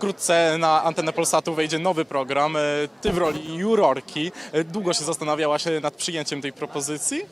wkrótce na antenę Polsatu wejdzie nowy program. E, Ty w roli jurorki. E, Długo się zastanawiałaś e, nad przyjęciem tej propozycji?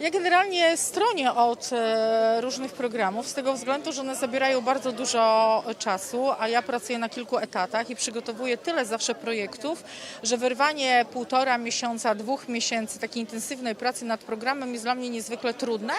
Ja generalnie stronię od e, różnych programów z tego względu, że one zabierają bardzo dużo czasu, a ja pracuję na kilku etatach i przygotowuję tyle zawsze projektów, że wyrwanie półtora miesiąca, dwóch miesięcy takiej intensywnej pracy nad programem jest dla mnie niezwykle trudne,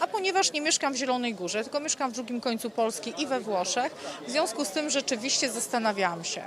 a ponieważ nie mieszkam w Zielonej Górze, tylko mieszkam w drugim końcu Polski i we Włoszech, w związku z tym rzeczywiście zastanawiałam się.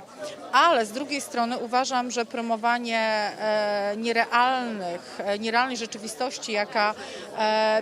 Ale z drugiej strony uważam, że promowanie e, nierealnych, e, nierealnej rzeczywistości, jaka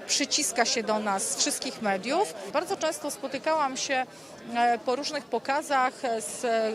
przyciska się do nas wszystkich mediów. Bardzo często spotykałam się e, po różnych pokazach z e,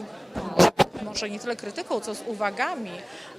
może nie tyle krytyką, co z uwagami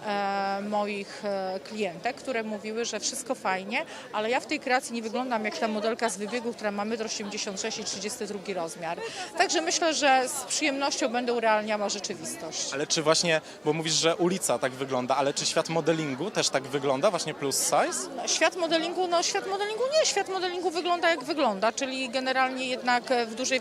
e, moich e, klientek, które mówiły, że wszystko fajnie, ale ja w tej kreacji nie wyglądam jak ta modelka z wybiegu, która ma 1,86 m i 32 rozmiar. Także myślę, że z przyjemnością będę urealniała rzeczywistość. Ale czy właśnie, bo mówisz, że ulica tak wygląda, ale czy świat modelingu też tak wygląda, właśnie plus size? Świat modelingu, no świat modelingu nie, świat modelingu wygląda jak wygląda, czyli generalnie jednak w dużej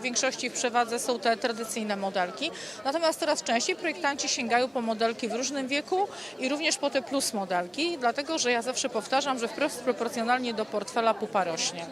większości w przewadze są te tradycyjne modelki. Natomiast coraz częściej projektanci sięgają po modelki w różnym wieku i również po te plus modelki, dlatego że ja zawsze powtarzam, że wprost proporcjonalnie do portfela pupa rośnie.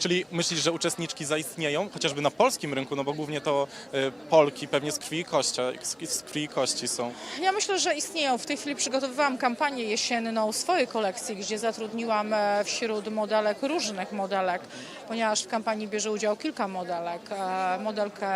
Czyli myślisz, że uczestniczki zaistnieją, chociażby na polskim rynku, no bo głównie to y, Polki pewnie z krwi i kości, z, krwi i kości są. Ja myślę, że istnieją. W tej chwili przygotowywałam kampanię jesienną swojej kolekcji, gdzie zatrudniłam e, wśród modelek różnych modelek, ponieważ w kampanii bierze udział kilka modelek, e, modelkę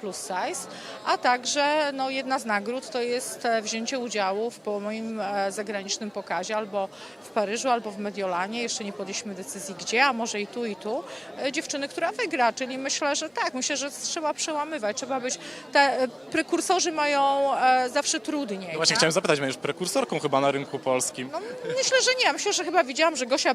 plus size, a także no, jedna z nagród to jest e, wzięcie udziału w po moim e, zagranicznym pokazie albo w Paryżu, albo w Mediolanie. Jeszcze nie podjęliśmy decyzji gdzie, a może i tu, i tu. E, Dziewczyny, która wygra, czyli myślę, że tak, myślę, że trzeba przełamywać, trzeba być, te e, prekursorzy mają zawsze trudniej. No właśnie tak? chciałem zapytać, będziesz prekursorką chyba na rynku polskim. No, myślę, że nie. Myślę, że chyba widziałam, że Gosia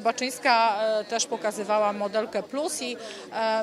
Baczyńska też pokazywała modelkę plus i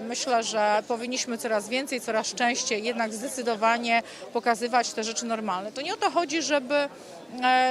myślę, że powinniśmy coraz więcej, coraz częściej jednak zdecydowanie pokazywać te rzeczy normalne. To nie o to chodzi, żeby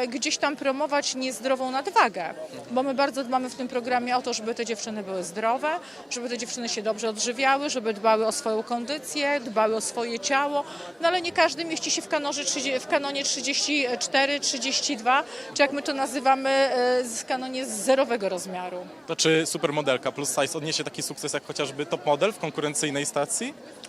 gdzieś tam promować niezdrową nadwagę, bo my bardzo dbamy w tym programie o to, żeby te dziewczyny były zdrowe, żeby te dziewczyny się dobrze odżywiały, żeby dbały o swoją kondycję, dbały o swoje ciało, no ale nie każdy mieści się w, kanorze, 30 w kanonie 34, 32, czy jak my to nazywamy, e, w kanonie zerowego rozmiaru. To czy supermodelka plus size odniesie taki sukces jak chociażby top model w konkurencyjnej stacji?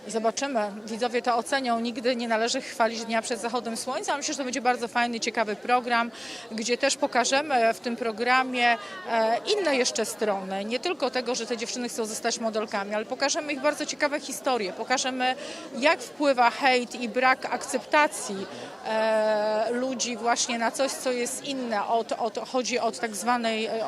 Zobaczymy. Widzowie to ocenią. Nigdy nie należy chwalić dnia przed zachodem słońca. Myślę, że to będzie bardzo fajny, ciekawy program, gdzie też pokażemy w tym programie e, inne jeszcze strony. Nie tylko tego, że te dziewczyny chcą zostać modelkami, ale pokażemy ich bardzo ciekawe historie. Pokażemy, jak wpływa hejt i brak akceptacji e, ludzi właśnie na coś, co jest inne. Od, od, chodzi od tak zwanej, e,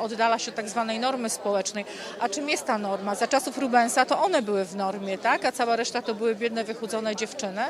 oddala się od tak zwanej normy społecznej. A czym jest ta norma? Za czasów Rubensa to one były w normie, tak? A cała reszta to były biedne, wychudzone dziewczyny.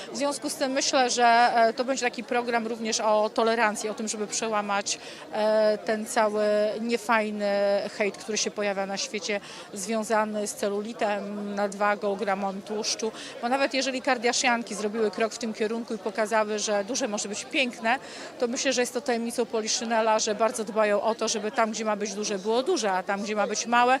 W związku z tym myślę, że e, to będzie taki program również o tolerancji, o tym, żeby przełamać e, ten cały niefajny hejt, który się pojawia na świecie, związany z celulitem, nadwagą, gramą tłuszczu. Bo nawet jeżeli kardiaszjanki zrobiły krok w tym kierunku i pokazały, że duże może być piękne, to myślę, że jest to tajemnicą Poliszynela, że bardzo dbają o to, żeby tam, gdzie ma być duże, było duże, a tam, gdzie ma być małe,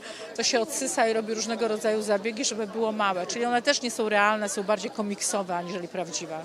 to się odsysa i robi różnego rodzaju zabiegi, żeby było małe. Czyli one też nie są realne, są bardziej komiksowe aniżeli prawdziwe.